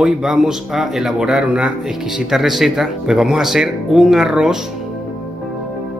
Hoy vamos a elaborar una exquisita receta, pues vamos a hacer un arroz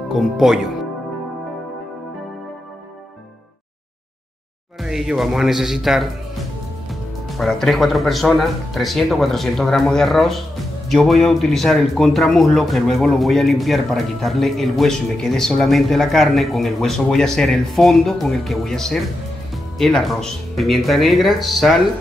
con pollo. Para ello vamos a necesitar para 3-4 personas 300-400 gramos de arroz. Yo voy a utilizar el contramuslo que luego lo voy a limpiar para quitarle el hueso y me quede solamente la carne. Con el hueso voy a hacer el fondo con el que voy a hacer el arroz. Pimienta negra, sal,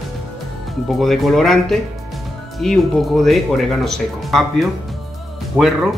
un poco de colorante y un poco de orégano seco, apio, puerro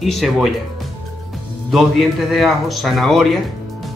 y cebolla, dos dientes de ajo, zanahoria,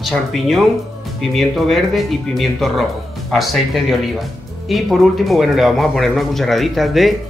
champiñón, pimiento verde y pimiento rojo, aceite de oliva. Y por último, bueno, le vamos a poner una cucharadita de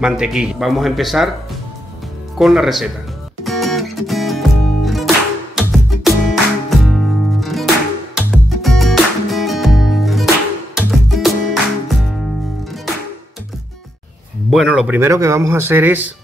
mantequilla. Vamos a empezar con la receta. Bueno, lo primero que vamos a hacer es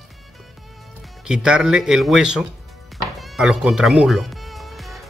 quitarle el hueso a los contramuslos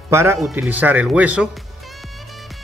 para utilizar el hueso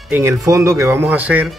en el fondo que vamos a hacer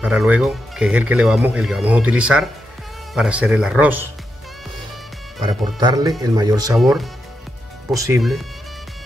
para luego que es el que le vamos el que vamos a utilizar para hacer el arroz para aportarle el mayor sabor posible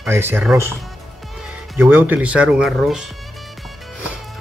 a ese arroz. Yo voy a utilizar un arroz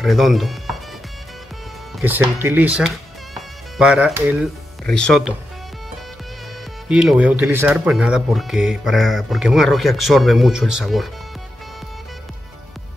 redondo que se utiliza para el risotto. Y lo voy a utilizar pues nada porque para porque es un arroz que absorbe mucho el sabor.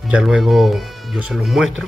Ya luego yo se los muestro.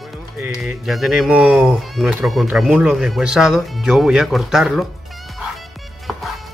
Bueno eh, ya tenemos nuestro contramuslo deshuesado. Yo voy a cortarlo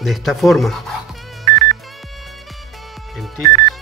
de esta forma. En tiras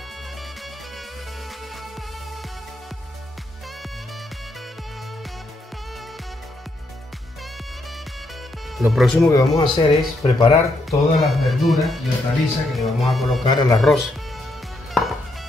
Lo próximo que vamos a hacer es preparar todas las verduras y hortalizas que le vamos a colocar al arroz.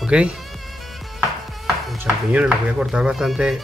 ¿Ok? Los champiñones los voy a cortar bastante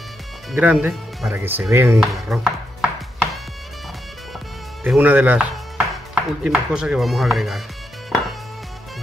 grandes para que se vean en el arroz. Es una de las últimas cosas que vamos a agregar.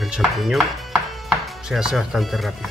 El champiñón se hace bastante rápido.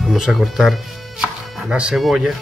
Vamos a cortar la cebolla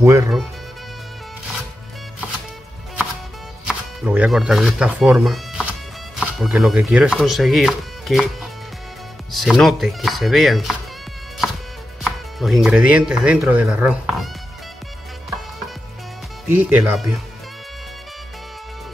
puerro. Lo voy a cortar de esta forma porque lo que quiero es conseguir que se note, que se vean los ingredientes dentro del arroz y el apio.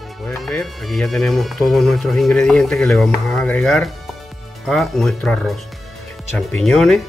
Como pueden ver aquí ya tenemos todos nuestros ingredientes que le vamos a agregar a nuestro arroz. Champiñones,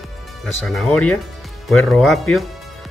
la zanahoria, puerro apio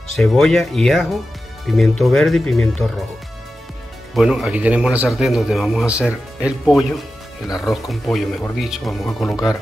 cebolla y ajo, pimiento verde y pimiento rojo. Bueno, aquí tenemos la sartén donde vamos a hacer el pollo, el arroz con pollo mejor dicho. Vamos a colocar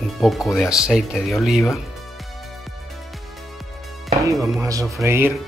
un poco de aceite de oliva y vamos a sofreír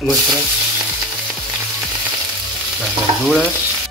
nuestras verduras.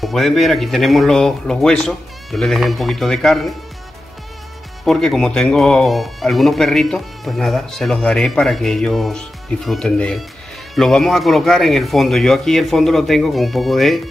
Como pueden ver aquí tenemos los, los huesos, yo le dejé un poquito de carne porque como tengo algunos perritos, pues nada, se los daré para que ellos disfruten de él. Los vamos a colocar en el fondo. Yo aquí el fondo lo tengo con un poco de,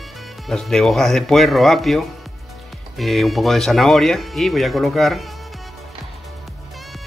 de hojas de puerro, apio, eh, un poco de zanahoria y voy a colocar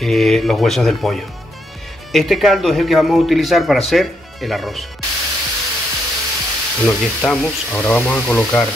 eh, los huesos del pollo. Este caldo es el que vamos a utilizar para hacer el arroz. Bueno, aquí estamos. Ahora vamos a colocar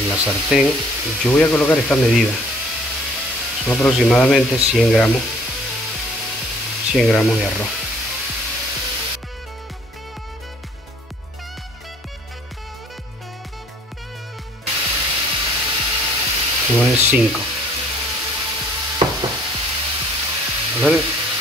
en la sartén. Yo voy a colocar esta medida aproximadamente 100 gramos. 100 gramos de arroz. Es 5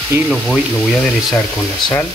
y lo voy, lo voy a aderezar con la sal.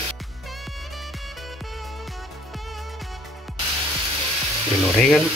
El orégano.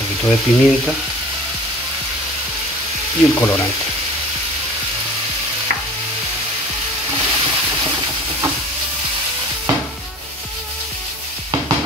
Un poquito de pimienta y el colorante.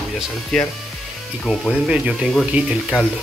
Voy a saltear y como pueden ver yo tengo aquí el caldo.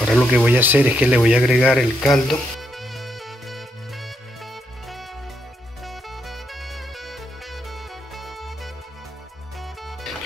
Ahora lo que voy a hacer es que le voy a agregar el caldo.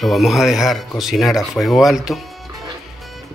Lo vamos a dejar cocinar a fuego alto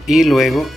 y luego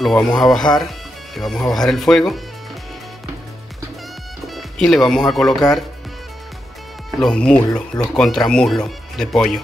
lo vamos a bajar, le vamos a bajar el fuego y le vamos a colocar los muslos, los contramuslos de pollo.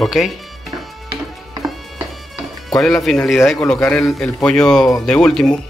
¿Ok? ¿Cuál es la finalidad de colocar el, el pollo de último?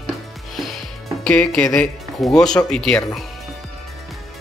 Que quede jugoso y tierno.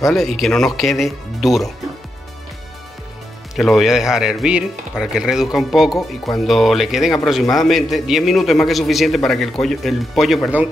¿Vale? Y que no nos quede duro. Que lo voy a dejar hervir para que reduzca un poco y cuando le queden aproximadamente 10 minutos es más que suficiente para que el, el pollo perdón,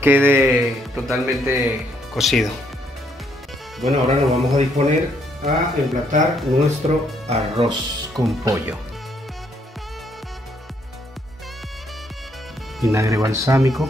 quede totalmente cocido. Bueno, ahora nos vamos a disponer a emplatar nuestro arroz con pollo. Vinagre balsámico.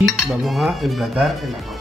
Y vamos a emplatar el arroz.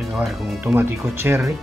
Lo voy a acabar con un tomatico cherry.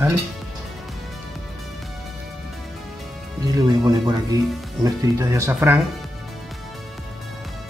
¿Vale? y le voy a poner por aquí unas tiritas de azafrán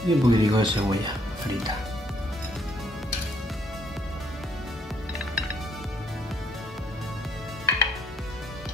y un poquitico de cebolla frita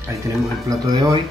ahí tenemos el plato de hoy